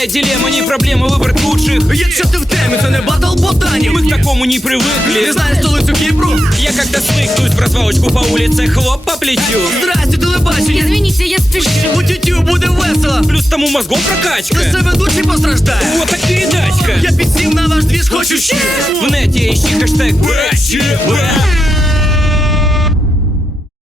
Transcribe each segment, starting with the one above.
Не дилемма, не проблема выбрать лучших Якщо ти в темі, це не батл ботанів. Мы к такому не Ти привыкли знаєш столицю Кіпру? Я когда смыкнусь в развалочку по улице Хлоп по плечу Здрасте, телебачення. Извините, я спешу. У тютю буде весело. Плюс тому мозгом прокачка Лише ведучий постраждає. Вот так передачка Я підсів на ваш двіж, хочу ще. В нете ищи хэштег БЧБ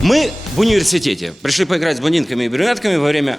Мы в университете пришли поиграть с блондинками и брюнетками во время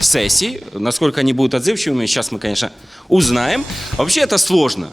сессий. Насколько они будут отзывчивыми, сейчас мы, конечно, узнаем. Вообще это сложно.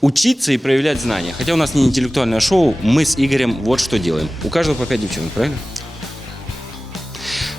Учиться и проявлять знания. Хотя у нас не интеллектуальное шоу, мы с Игорем вот что делаем. У каждого по пять девчонок, правильно?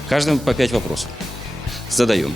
Каждому по пять вопросов. Задаем.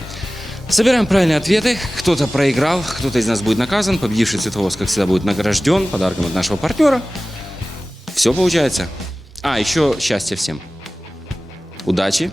Собираем правильные ответы. Кто-то проиграл, кто-то из нас будет наказан. Победивший цветовоз, как всегда, будет награжден подарком от нашего партнера. Все получается. А, еще счастья всем. Удачи.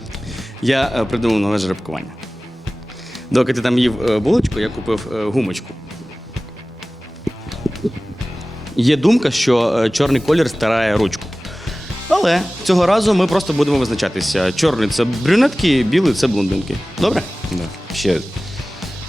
Я е, придумав нове жеребкування. Доки ти там їв е, булочку, я купив е, гумочку. Є думка, що е, чорний колір стирає ручку. Але цього разу ми просто будемо визначатися. Чорний це брюнетки, білий це блондинки. Добре? Да. Вообще,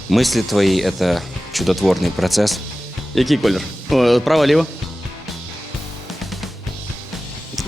мысли твои – это чудотворный процесс. Який колір? О, право, ліво?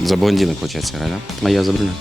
За блондины, получается, играть, да? А я за брюнет.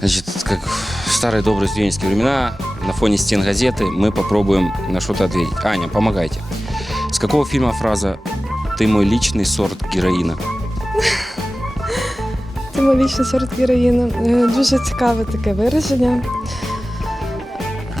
Значит, как в старые добрые студенческие времена, на фоне стен газеты мы попробуем на что-то ответить. Аня, помогайте. С какого фильма фраза «Ты мой личный сорт героїна»? Це мій вічний сорт героїна. Е, Дуже цікаве таке вираження.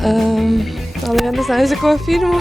Ем, але я не знаю, з якого фільму.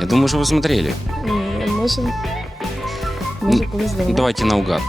Я думаю, что вы смотрели. Ні, може, може колись Ну, давно. давайте наугад.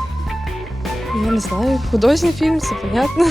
Я не знаю. Художній фільм, це понятно.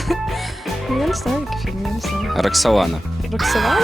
Я не знаю, який фільм, я не знаю. Роксолана. Роксолан?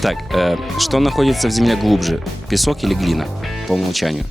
Так, э, что находится в земле глубже? Песок или глина? По умолчанию.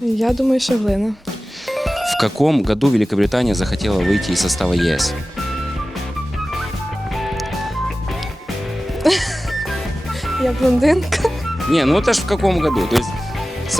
Я думаю, що глина. В каком году Великобритания захотела выйти из состава ЕС? Я блондинка. Не, ну это ж в каком году? То есть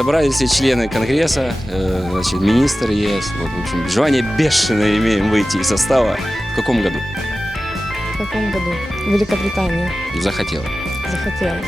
собрались все члены Конгресса, э, значит, министр ЕС. Вот, в общем, желание бешеное имеем выйти из состава. В каком году? В каком году? Великобритания Захотела. захотела.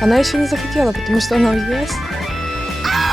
Она еще не захотела, потому что она в ЕС.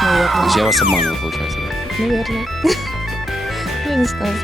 Наверное. я вас обманывал, получается, да? Наверное. Я не знаю.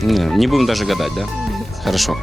Не, не будем даже гадать, да? Хорошо.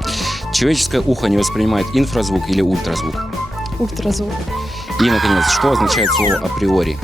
Человеческое ухо не воспринимает инфразвук или ультразвук. Ультразвук. И, наконец, что означает слово априори?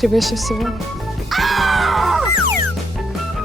Превыше всего.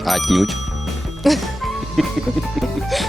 Отнюдь.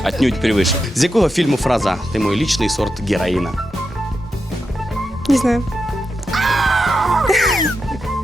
Отнюдь превыше. З якого фільму фраза Ти мій лічний сорт героїна? Не знаю.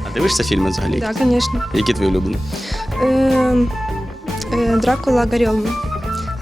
А дивишся фільми взагалі? Да, конечно. Які твої улюблені? Эм, э, Дракула Горелма.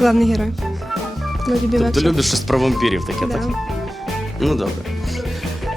Главный герой. Мой любимый Тобто актер. любиш щось про вампірів таке, Да. так? Ну добре.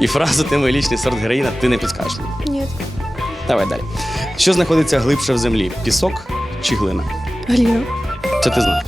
І фразу Ти мій лічний сорт героїна ти не підскажеш. Нет. Давай далі. Що знаходиться глибше в землі? Пісок чи глина? Глина. Це ти знаєш?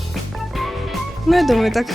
Ну, я думаю, так.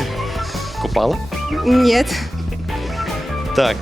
Копала? Нет. Так.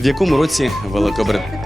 В якому році Великобританія?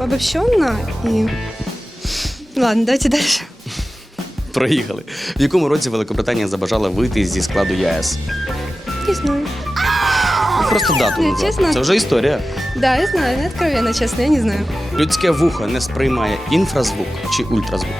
Обобщенно и... Ладно, давайте дальше. Проїхали. В якому році Великобританія забажала вийти зі складу ЄС? Не знаю. Ну, Просто дату Ну, назвати. чесно? Це вже історія. Да, я знаю, не откровенно, честно, я не знаю. Людське вухо не сприймає інфразвук чи ультразвук.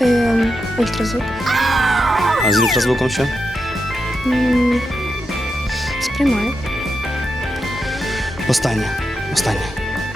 Эм, ультразвук. А з інфразвуком що? М, Сприймаю. Останнє. Останнє.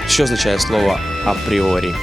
Що означає слово апріорі?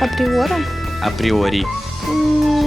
Априором. Апріорі. М, Ну,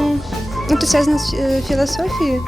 это связано с э, философией.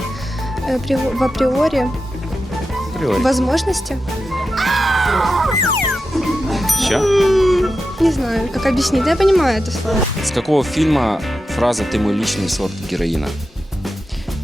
Э, при- В априори. Апріорі. Возможности. Що? Не знаю, как объяснить. Да, я понимаю это слово. С какого фильма фраза «Ты мой личный сорт героина»?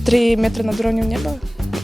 Три метра над уровнем неба?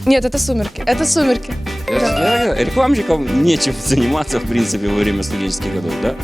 Нет, это сумерки. Это сумерки. Я- я- Рекламщикам нечем заниматься, в принципе, во время студенческих годов, да?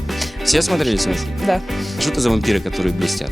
Все смотрели «Сумерки»? Да. Что это за вампиры, которые блестят?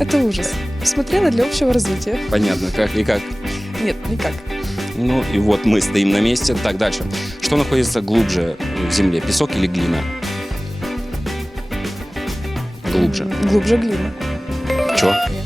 Это ужас. Смотрела для общего развития. Понятно, как и как. Нет, никак. Ну и вот мы стоим на месте. Так, дальше. Что находится глубже в земле, песок или глина? Глубже. Глубже глина. Чё? Нет.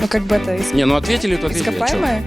Ну, как бы это из- Не, ну ответили, то ответили. а ископаемое?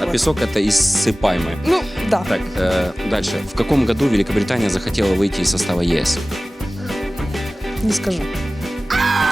А Вот. песок это иссыпаемое. Ну, да. Так, э, дальше. В каком году Великобритания захотела выйти из состава ЕС? Не скажу.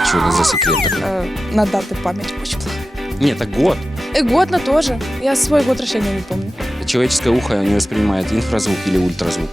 Что это за секрет такой? Э, на даты память очень плохая. Нет, это год. И год на тоже. Я свой год рождения не помню. Человеческое ухо не воспринимает инфразвук или ультразвук.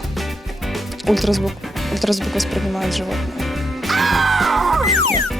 Ультразвук. Ультразвук воспринимает животное.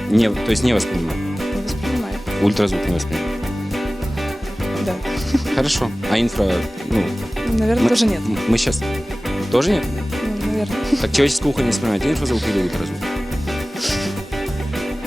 Не, то есть не воспринимает. Не воспринимает. Ультразвук не воспринимает. Да. Хорошо. А инфра, ну, Наверное, мы, тоже нет. Мы сейчас тоже нет? Ну, наверное. Так человеческое ухо не воспринимает инфразвук или ультразвук?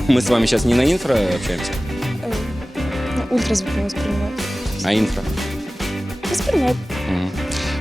Мы с вами сейчас не на инфра общаемся, Э, ну, не воспринимает. а инфра. Воспринимает. Мгм.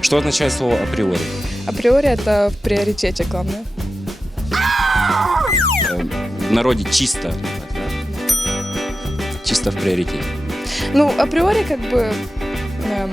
Что означает слово априори? Априори это в приоритете главное. Э, В народе чисто. Чисто в приоритете. Ну, априори как бы... эм,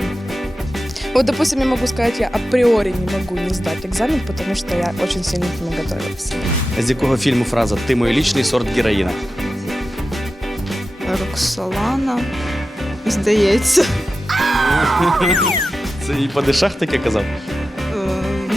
вот, допустим, я могу сказать, я априори не могу не сдать экзамен, потому что я очень сильно к нему готовилась. З якого фільму фраза Ти мій лічний сорт героїна? Роксолана. Здається. Це і по дешах таке казав. Е,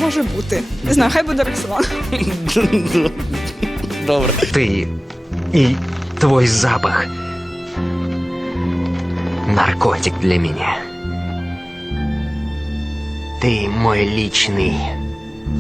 може бути. Не знаю, хай буде Роксолана. Добре. Ты и твой запах. Наркотик для меня. Ты мой личный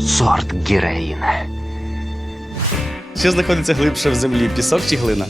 сорт героина. Що знаходиться глибше в землі? Пісок чи глина?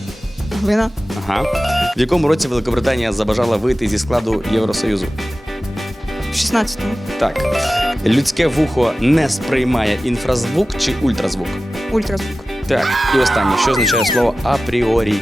Глина. Ага. В якому році Великобританія забажала вийти зі складу Євросоюзу? В 16-му. Так. Людське вухо не сприймає інфразвук чи ультразвук? Ультразвук. Так. І останнє, що означає слово апріорі?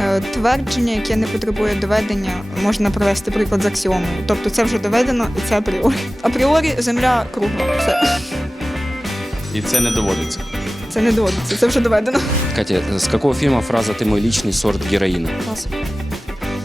Е, Твердження, яке не потребує доведення, можна привести приклад з аксіомою. Тобто це вже доведено і це апріорі. Апріорі земля кругла. Все. І це не доводиться. Це не доводиться, це вже доведено. Катя, с какого фильма фраза «ты мой личный сорт героина»? Пас.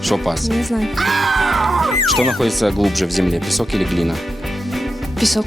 Что пас? Не знаю. Что находится глубже в земле, песок или глина? Песок.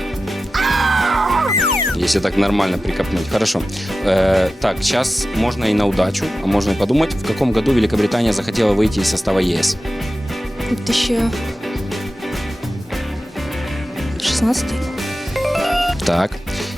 Если так нормально прикопнуть. Хорошо. Э, так, сейчас можно и на удачу, а можно и подумать, в каком году Великобритания захотела выйти из состава ЕС? 2016. Так.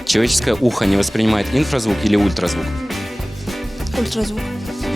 Человеческое ухо не воспринимает инфразвук или ультразвук? Ультразвук.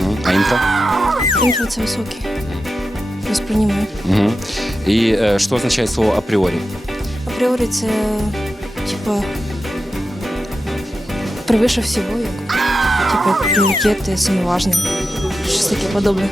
Мгм. А инфра? Інфра це високий. Восприймаю. Мгм. И э, что означает слово априори? Апріорі це, типа, превише всього, як, типа, як пріоритети, самоважне. Щось таке подобне.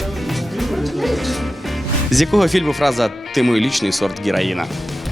З якого фільму фраза Ти мій лічний сорт героїна?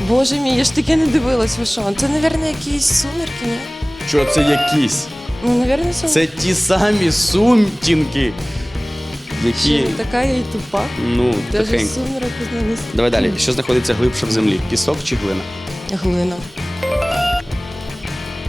Боже мій, я ж таке не дивилась, ви що? Це, мабуть, якісь сумерки, ні? Що це якісь? Ну, мабуть, сумерки. Це ті самі сумтінки, які. Що, така я й тупа. Ну, Даже тихенько. сумерок не Давай далі. Що знаходиться глибше в землі? Пісок чи глина? Глина.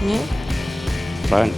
Ні? Правильно.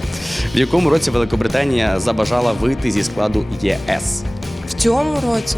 В якому році Великобританія забажала вийти зі складу ЄС? В цьому році.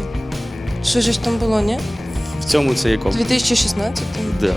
Що ж там було, ні? В цьому це якому? 2016 Да.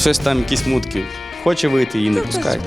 Щось там якісь мутки. Хоче вийти, її не Ну, це ж пускають.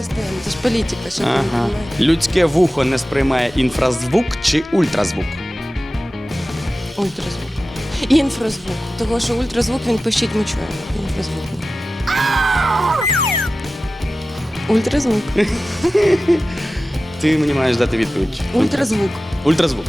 це ж політика, що Ага. Людське вухо не сприймає інфразвук чи ультразвук? Ультразвук. Інфразвук. Того, що ультразвук він пищить ми чуємо. Інфразвук. Ультразвук. Ти мені маєш дати відповідь. Ультразвук. Ультразвук.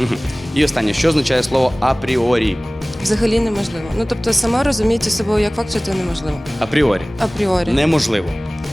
Угу. І останнє, що означає слово апріорі? Взагалі неможливо. Ну тобто сама розуміти собою як факт, що це неможливо. Апріорі. Апріорі. Неможливо.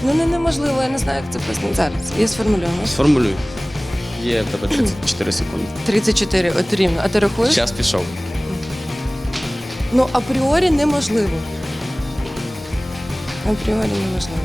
Ну не неможливо, я не знаю, як це пояснити. Зараз. Я сформулюю. Сформулюй. Є в тебе 34 секунди. 34, от рівно. А ти рахуєш? Час пішов. Ну, апріорі неможливо. Апріорі неможливо.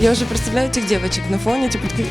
Я вже представляю цих дівчаток на фоні, типу такі,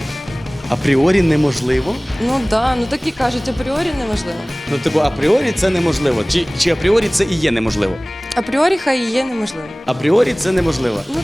Апріорі неможливо. ну да, ну так і кажуть, апріорі неможливо. Ну, типу, апріорі це неможливо. Чи, чи апріорі це і є неможливо? Апріорі хай і є неможливо. Апріорі це неможливо. Ну, ну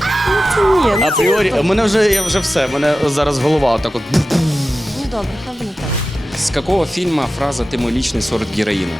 це ні. Ну, це Апріорі, не мене вже я вже все. Мене зараз голова отак от. Ну добре, хай буде так. С какого фильма фраза «ты мой личный сорт героина»?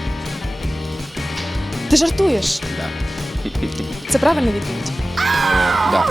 Ти жартуєш? Да. Це правильна відповідь. Да.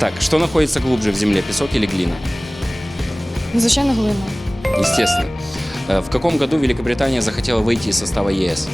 Так, что находится глубже в земле, песок или глина? Ну, звичайно, глина. Естественно. Э, В каком году Великобритания захотела выйти из состава ЕС?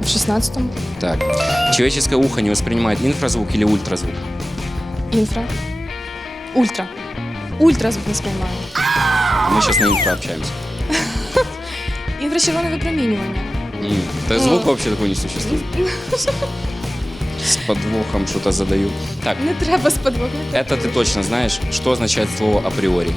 В 16-му. Так. Человеческое ухо не воспринимает инфразвук или ультразвук? Інфра. Ультра. Ультразвук не сприймаю. Мы сейчас на инфра общаемся. Інфрачервоне випромінювання. М, Да звук вообще такой не существует. С подвохом что-то задаю. Так, Не треба сподвигнути. это ты точно знаешь, что означает слово априори.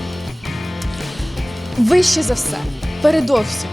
Вище за все. Передовсім.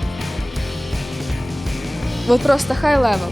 От просто хай левел.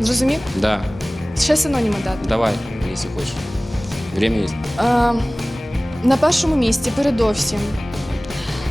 Зрозумів? Да, Ще синоніми дати. давай, если хочешь. Время есть. Е, на першому місці передовсім.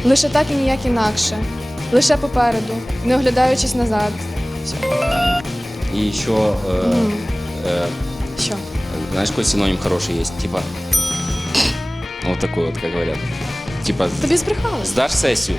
Лише так і ніяк інакше. Лише попереду, не оглядаючись назад. Все. И еще, э, э, Що? знаешь, какой синоним хороший есть? Типа, вот такой вот, как говорят. Типа, Тобі збрехали? сдашь сессию?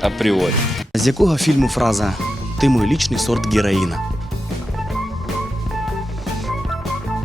Априори. З якого фільму фраза Ти мій лічний сорт героїна?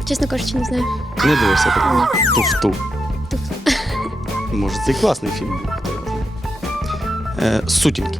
Чесно кажучи, не знаю. Не дивишся так? Туфту. Може, це і класний фільм був. хто його знає. Е, Сутінки.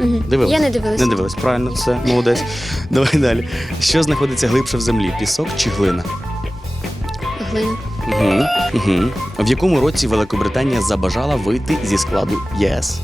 Угу. Дивилась? Я не дивилась. Не дивилась, правильно, все, молодець. Давай далі. Що знаходиться глибше в землі? Пісок чи глина? Глина. Угу. Угу. В якому році Великобританія забажала вийти зі складу ЄС?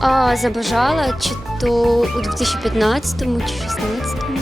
А забажала чи то у 2015-му, чи 16-му.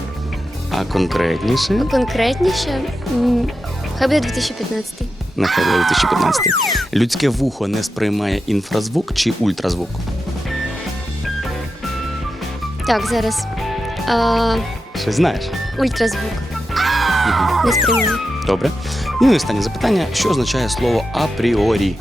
А конкретніше? Конкретніше, м, хай буде 2015. Нехай буде 2015. Людське вухо не сприймає інфразвук чи ультразвук? Так, зараз. А, Щось знаєш? ультразвук. Не сприймаю. Добре. Ну і останнє запитання: що означає слово апріорі?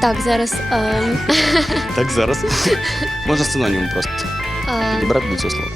Так, зараз. А, Так зараз. Можна синонім просто а, підібрати до цього слова.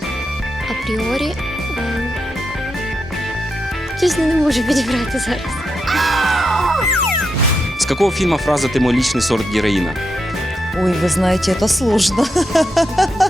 апріорі. А, чесно, не можу підібрати зараз. С какого фильма фраза «ты мой личный сорт героина»? Ой, вы знаете, это сложно.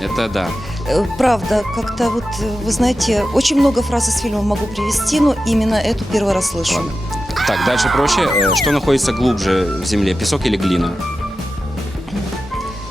Это да. Э, Правда, как-то вот, э, вы знаете, очень много фраз из фильма могу привести, но именно эту первый раз слышу. Ладно. Так, дальше проще. Э, Что находится глубже в земле, песок или глина?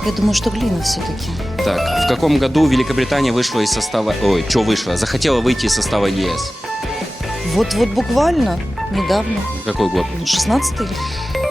Я думаю, что глина все-таки. Так, в каком году Великобритания вышла из состава... Ой, что вышла? Захотела выйти из состава ЕС. Вот-вот буквально, недавно, Какой год? ну, 16-й,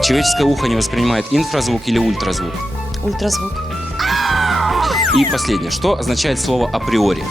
Человеческое ухо не воспринимает инфразвук или ультразвук? ультразвук. И последнее. Что означает слово априори?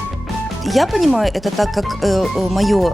Я понимаю это так, как мое,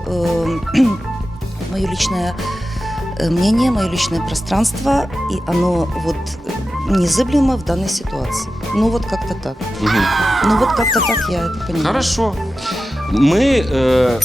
мое личное э, мнение, мое личное пространство, и оно вот э, незыблемо в данной ситуации. Ну вот как-то так. Мгм. Ну вот как-то так я это понимаю. Хорошо. Мы э,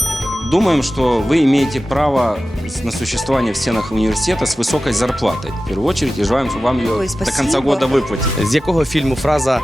думаем, что вы имеете право с- на существование в стенах университета с высокой зарплатой. В первую очередь, и желаем вам ее Ой, до конца спасибо. года выплатить. З якого фільму фраза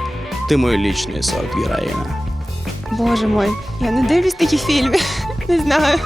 ти мій лічний сорт героїна? Боже мой, я не дивлюсь такі фільми. Не знаю.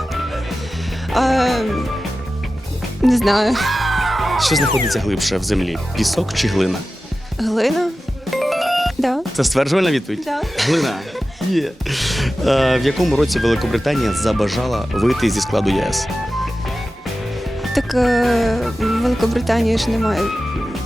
А, не знаю. Що знаходиться глибше в землі? Пісок чи глина? Глина? Да. Це стверджувальна відповідь? Да. Глина. Є. Е, в якому році Великобританія забажала вийти зі складу ЄС? Так е, Великобританії ж немає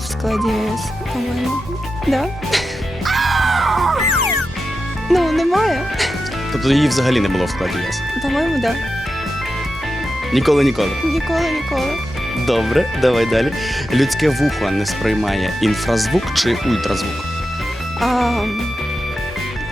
в складі ЄС, по-моєму. Да? Ну, немає. Тобто її взагалі не було в складі ЄС. По-моєму, да. Ніколи ніколи. Ніколи, ніколи. Добре, давай далі. Людське вухо не сприймає інфразвук чи ультразвук. А,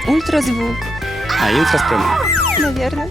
ультразвук, А інфра сприймає. навірно.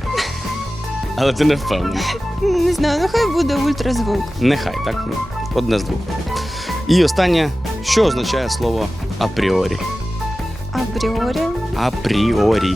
Але ти не впевнений. Не знаю, ну хай буде ультразвук. Нехай, так? Ну, Одне з двох. І останнє, що означає слово апріорі? Апріорі. Апріорі.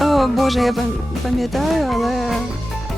О, Боже, я пам'ятаю, але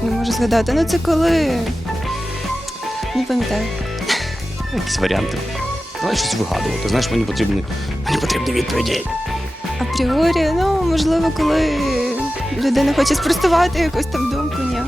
не можу згадати. Ну це коли. Не пам'ятаю. Якісь варіанти. Давай щось вигадувати. Знаєш, мені потрібні, мені потрібні відповіді. Апріорі, ну, можливо, коли людина хоче спростувати якусь там думку, ні.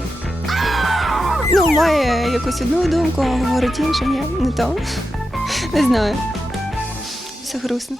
Ну, має якусь одну думку, а говорить іншу, ні, не то. Не знаю. Все грустно.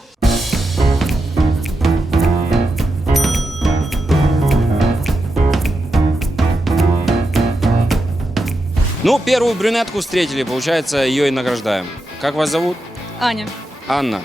Ну, первую брюнетку встретили, получается, ее и награждаем. Как вас зовут? Аня. Анна.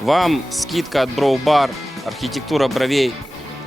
Вам скидка от Броу Бар, архитектура бровей,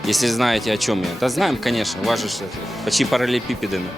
если знаете, о чем я. Да знаем, конечно, у вас же почти параллелепипеды.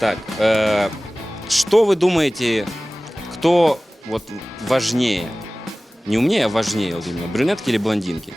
Так, э, что вы думаете, кто вот важнее? Не умнее, а важнее вот именно, брюнетки или блондинки?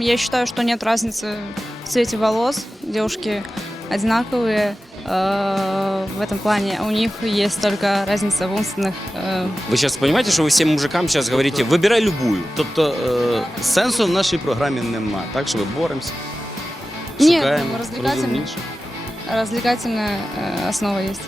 Я считаю, что нет разницы в цвете волос. Девушки одинаковые Э, В этом плане у них есть только разница в умственных э, Вы сейчас понимаете, что вы всем мужикам сейчас говорите, выбирай любую. Тобто е, сенсу в нашій програмі нема, так що ми боремося. Ні, шукаємо ну, розвлекательно. розумніше. развлекательная э, основа есть.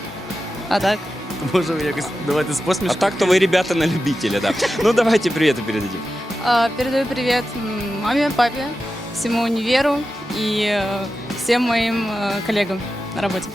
А так? Може, ви якось давайте з А посмішкою? так-то вы ребята на любителя, да. Ну давайте приветы передадим. А, Передаю привет м, маме, папе, всему универу и э, всем моим э, коллегам на работе.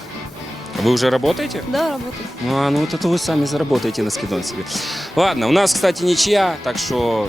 Вы уже работаете? Да, работаю. Ну, а, ну вот это вы сами заработаете на скидон себе. Ладно, у нас, кстати, ничья, так что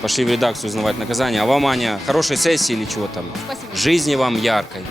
пошли в редакцию узнавать наказание. А вам, Аня, хорошей сессии или чего там? Спасибо. Жизни вам яркой.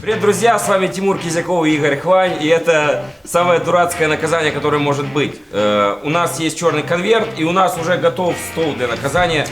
Привет, друзья, с вами Тимур Кизяков и Игорь Хвань, и это самое дурацкое наказание, которое может быть. Э, у нас есть черный конверт, и у нас уже готов стол для наказания.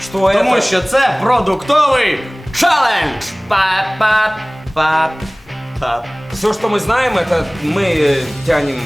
Что Тому это? що це продуктовий челендж! Па-па-па. Пап. Все, что мы знаем, это мы э, тянем,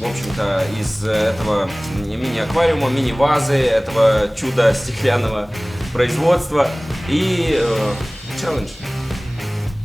в общем-то, из э, этого мини-аквариума, мини-вазы, этого чуда стеклянного производства. И э, челлендж.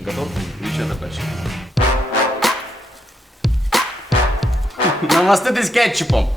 Готов? Дівчата перші. Намаститись кетчупом.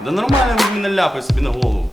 Да нормально він мене ляпає собі на голову.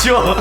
Нічого.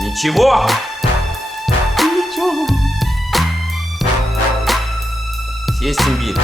Ничего. Нічого. Съесть имбирь.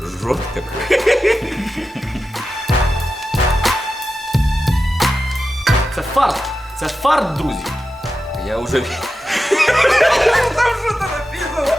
Жжет как. Це фарт. Це фарт, друзі. Я уже... Там что-то написано.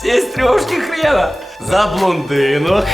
Съесть трешки хрена. За блондинок.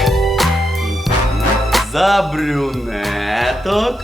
За брюнеток.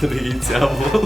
Дивіться, бо.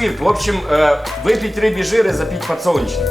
мелкий шрифт. В общем, э, выпить рыбий жир и запить подсолнечным.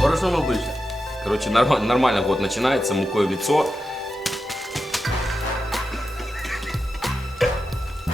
Борошно на обличчя. Короче, норма- нормально год начинается, мукой в лицо.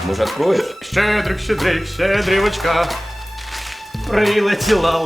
Может, откроешь? Щедрик, щедрик, щедрівочка. Прилетіла.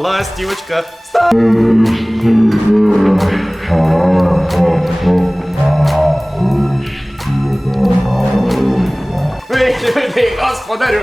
Вийди, вийди, господарю.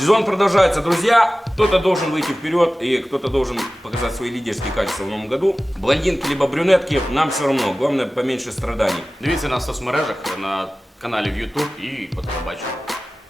Сезон продолжается, друзья. Кто-то должен выйти вперед и кто-то должен показать свои лидерские качества в новом году. Блондинки либо брюнетки, нам все равно. Главное, поменьше страданий. Дивіться нас в соцмережах на каналі в YouTube і по телебаченню.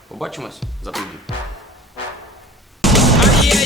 Побачимось за тиждень.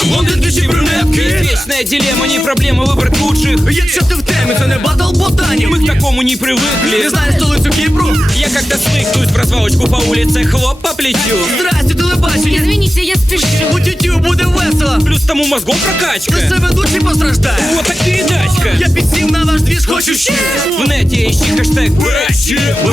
Блондинки чи брюнетки? Вечная дилемма, не проблема выбрать лучших Якщо ти в темі, це не батл ботанів. Мы к такому не Ти привыкли знаєш столицю Кіпру? Я когда смыкнусь в развалочку по улице Хлоп по плечу Здрасте, телебачення. Извините, я спешу. У тютю буде весело. Плюс тому мозгом прокачка Ти себе ведучий постраждає. Вот так передачка Я підсів на ваш двіж, хочу ще. В нете ищи хэштег БЧБ